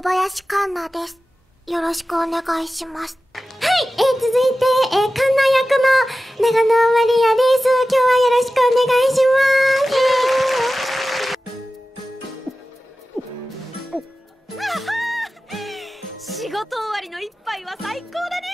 小林環奈です。よろしくお願いします。はい、えー、続いて、えー、カンナ役の長野マリアです。今日はよろしくお願いします。仕事終わりの一杯は最高だね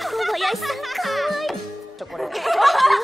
小林さんかわいい。これ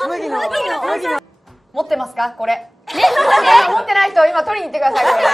麦の麦の麦の持ってますか？これね持ってない人今取りに行ってくださいこれ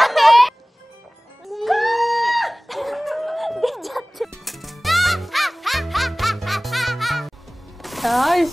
gosh.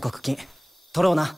全国金。取ろうな。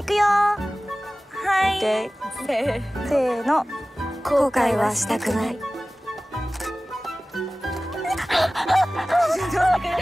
いくよ。はい。せーの。後悔はしたくない。ストップストップ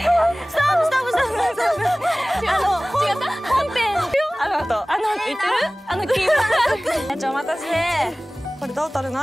ストップストップあの本本編あの後あの言ってるあのキーワードちょお待たせこれどう取るの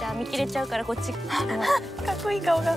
じゃあ見切れちゃうからこっち。かっこいい顔が。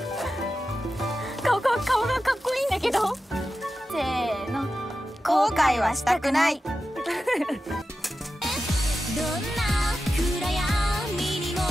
顔顔顔がかっこいいんだけど。せーの。後悔はしたくない。どんな暗闇にも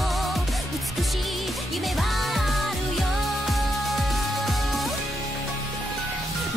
美しい夢はあるよ。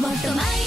もっと前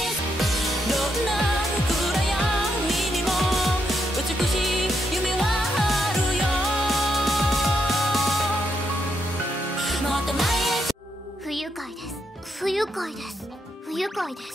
快です。不愉快です。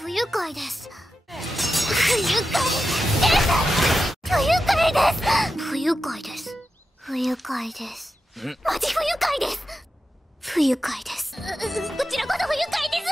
不愉快です。不愉快です。不愉快です。不愉快です。不愉快です。マジ不愉快です。不愉快ですこちらこそ不愉快です。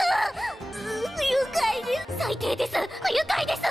不愉快です。最低です。不愉快です。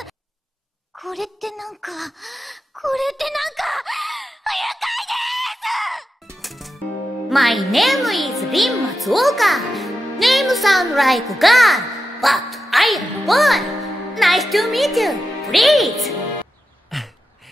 これってなんかこれってなんか不愉快です。My name is Rin Matsuoka. Name sound like a girl, but I am a boy. Nice to meet you. Please.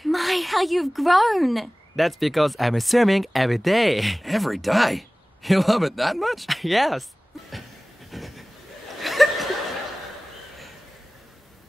My how you've grown That's because I'm swimming every day. Every day? You love it that much? yes.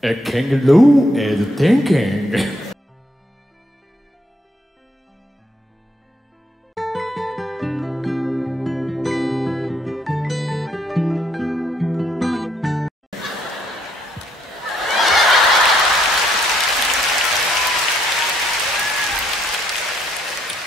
A kangaroo is thinking.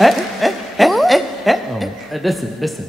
Oh, uh, listen, listen.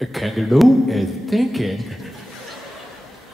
A kangaroo is thinking.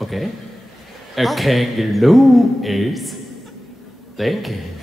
Okay. A kangaroo is thinking.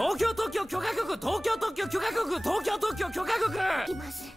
特許許可局東京特許許可局東京特許許可局います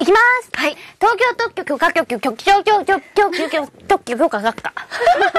いきます。はい。東京特許許可局局長局局局局特許許可学科何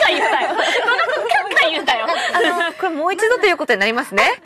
回言ったよ。何回言ったよ。あのこれもう一度ということになりますね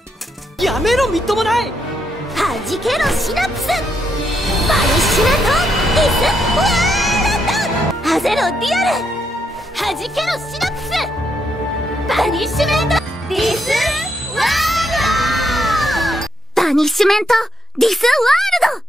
やめろみっともないはじけろシナプスバニッシュメントディスワーハゼロディアルはじけろシナプス vanishment this world vanishment this world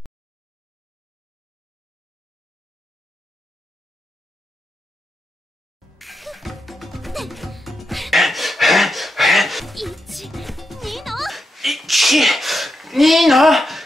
一、二の1、2の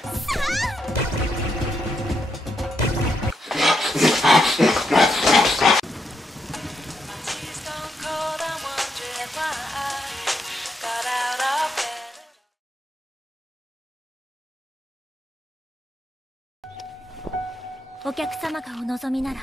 お客様がお望みなら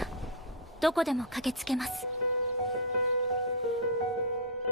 どこでも駆けつけます。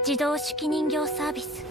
自動手記人形サービス。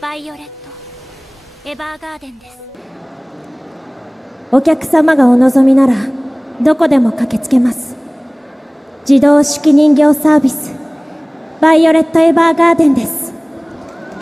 バイオレット。エヴァーガーデンです。お客様がお望みならどこでも駆けつけます。自動式人形サービス。バイオレットエヴァーガーデンです。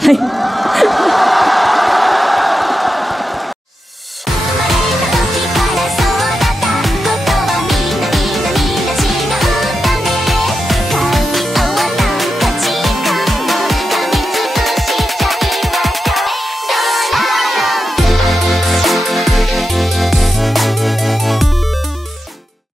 はい